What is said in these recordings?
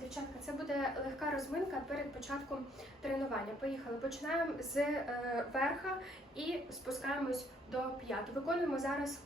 дівчатка, це буде легка розминка перед початком тренування. Поїхали. Починаємо з е, верха і спускаємось до п'ят. Виконуємо зараз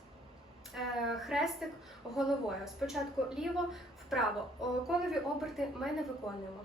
е, хрестик головою. Спочатку ліво, вправо. Колові оберти ми не виконуємо.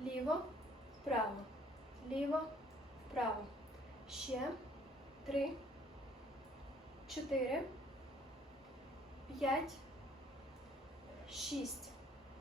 Ліво, вправо, ліво, вправо. Ще три, чотири, п'ять, шість.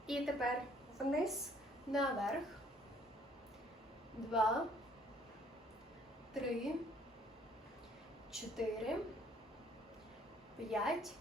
І тепер вниз, наверх. Два, три, чотири, п'ять,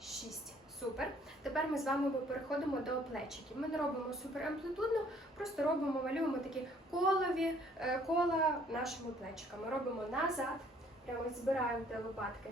шість. Супер. Тепер ми з вами переходимо до плечиків. Ми не робимо супер амплітудно, просто робимо, малюємо такі колові е, кола нашими плечиками. Робимо назад, прямо збираємо те лопатки.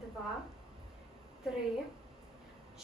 Два, три,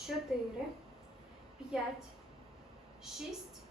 чотири, п'ять, шість,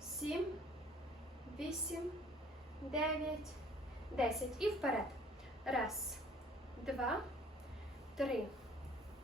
сім, вісім, дев'ять, десять. І вперед. Раз, два, три,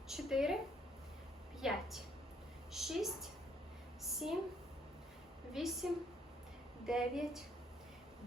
чотири, п'ять, шість, сім, вісім, дев'ять,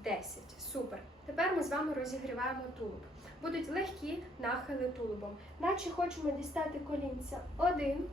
десять. Супер. Тепер ми з вами розігріваємо тулуб. Будуть легкі нахили тулубом. Наче хочемо дістати колінця. Один,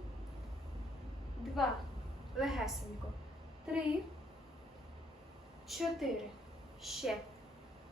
два, легесенько. Три, чотири. Ще.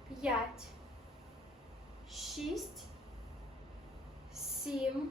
П'ять. Шість. Сім.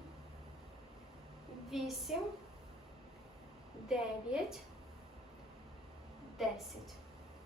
Вісім. Дев'ять. Десять.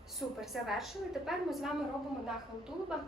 Супер, завершили. Тепер ми з вами робимо нахил тулуба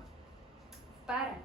вперед.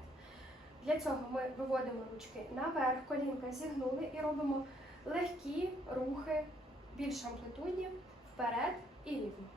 Для цього ми виводимо ручки наверх, колінка зігнули і робимо легкі рухи, більш амплітудні, вперед і рівно.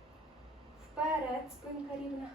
Вперед, спинка рівна.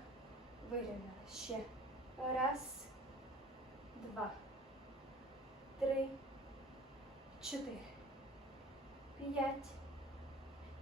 Вирівняли. Ще. Раз, два, три, чотири, п'ять,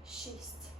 шість,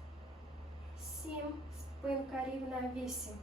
сім, спинка рівна, вісім.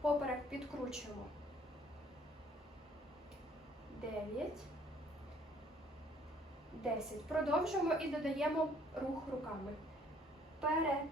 Поперек підкручуємо. Дев'ять. Десять. Продовжуємо і додаємо рух руками. Вперед,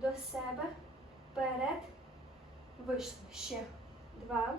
до себе, вперед, вийшли. Ще. Два.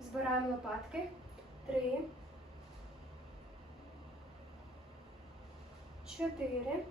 Збираємо лопатки. Три. Чотири.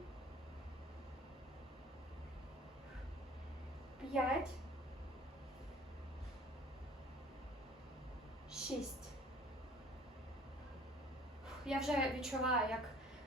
П'ять. Шість. Я вже відчуваю, як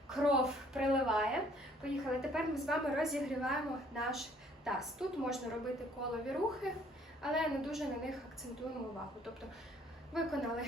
кров приливає. Поїхали. Тепер ми з вами розігріваємо наш таз. Тут можна робити колові рухи, але не дуже на них акцентуємо увагу. Тобто виконали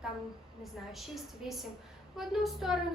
там, не знаю, 6-8 в одну сторону,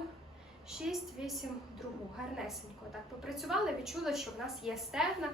6-8 в другу. Гарнесенько так попрацювали, відчули, що в нас є стегна,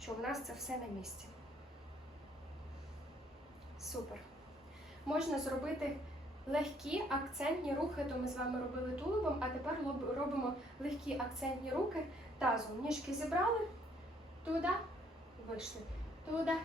що в нас це все на місці. Супер. Можна зробити легкі акцентні рухи, то ми з вами робили тулубом, а тепер робимо легкі акцентні рухи тазом. Ніжки зібрали, туди, вийшли, туди,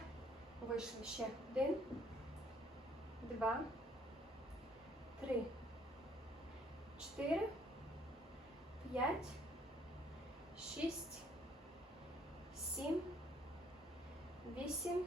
вийшли. Ще один, два, три, чотири, п'ять, шість, сім, вісім,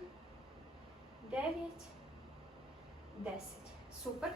дев'ять, десять. Супер.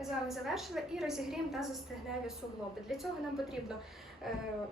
Ми з вами завершили і розігріємо тазостегневі суглоби. Для цього нам потрібно е,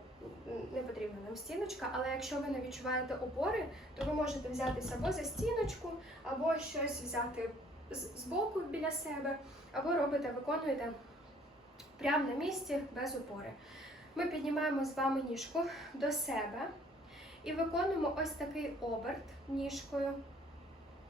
не потрібна нам стіночка, але якщо ви не відчуваєте опори, то ви можете взятися або за стіночку, або щось взяти з- збоку біля себе, або робите, виконуєте прямо на місці без опори. Ми піднімаємо з вами ніжку до себе і виконуємо ось такий оберт ніжкою.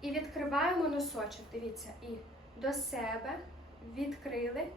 І відкриваємо носочок. Дивіться, і до себе відкрили,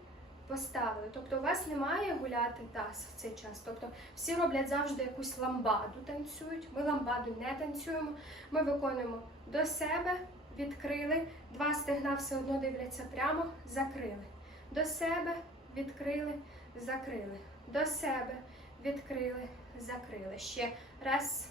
поставили. Тобто у вас не має гуляти таз в цей час. Тобто всі роблять завжди якусь ламбаду, танцюють. Ми ламбаду не танцюємо. Ми виконуємо до себе, відкрили, два стегна все одно дивляться прямо, закрили. До себе відкрили, закрили. До себе відкрили, закрили. Ще раз.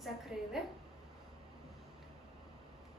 Закрили.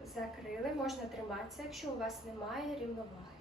Закрили. Можна триматися, якщо у вас немає рівноваги.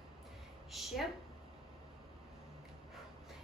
Ще.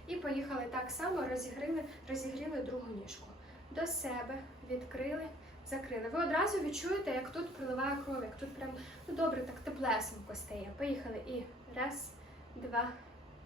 І поїхали так само, розігріли, розігріли другу ніжку. До себе відкрили, закрили. Ви одразу відчуєте, як тут приливає кров, як тут прям ну добре, так теплесенько стає. Поїхали. І раз, два,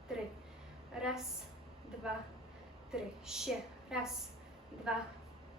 три. Раз, два, три. Ще. Раз, два,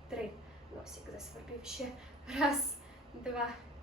три. Носик засвербів. Ще. Раз, два, три.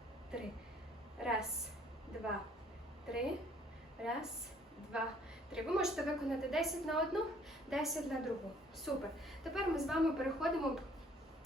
Раз, два, три. Раз, два, три. Ви можете виконати 10 на одну, 10 на другу. Супер. Тепер ми з вами переходимо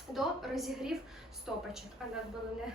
до розігрів стопочок. А нас було не,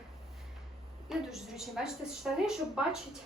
не дуже зручно. Бачите, штани, щоб бачити,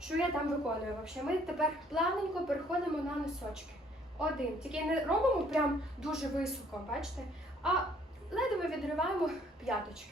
що я там виконую. Взагалі, ми тепер плавненько переходимо на носочки. Один. Тільки не робимо прям дуже високо, бачите? А ледве відриваємо п'яточки.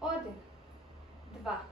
Один, два,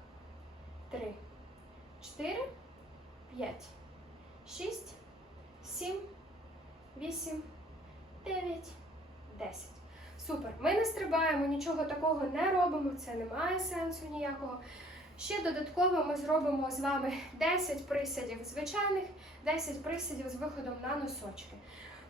три, чотири, п'ять, шість, сім, вісім, дев'ять, десять. Супер. Ми не стрибаємо, нічого такого не робимо, це не має сенсу ніякого. Ще додатково ми зробимо з вами 10 присядів звичайних, 10 присядів з виходом на носочки.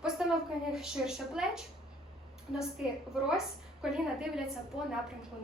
Постановка ширше плеч, носки врозь, коліна дивляться по напрямку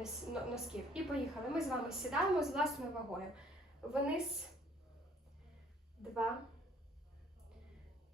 носків. І поїхали. Ми з вами сідаємо з власною вагою. Вниз, два,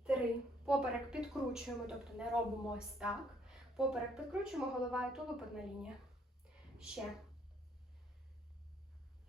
три. Поперек підкручуємо, тобто не робимо ось так. Поперек підкручуємо, голова і тулуб одна лінія. Ще.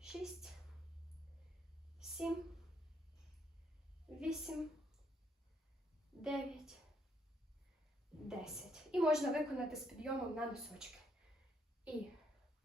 Шість. Сім. Вісім. Дев'ять. Десять. І можна виконати з підйомом на носочки. І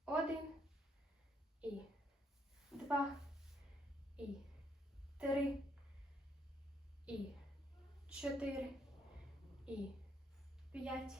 один. І два. І три. І чотири. І п'ять.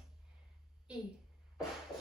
І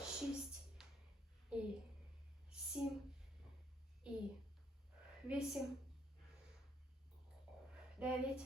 шість. І сім. І вісім. Дев'ять.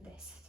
Десять.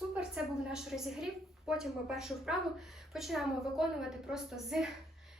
Супер, це був наш розігрів. Потім ми першу вправу починаємо виконувати просто з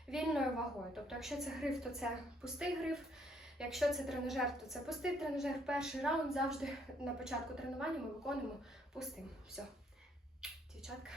вільною вагою. Тобто, якщо це гриф, то це пустий гриф. Якщо це тренажер, то це пустий тренажер. Перший раунд завжди на початку тренування ми виконуємо пустим. Все. Дівчатка,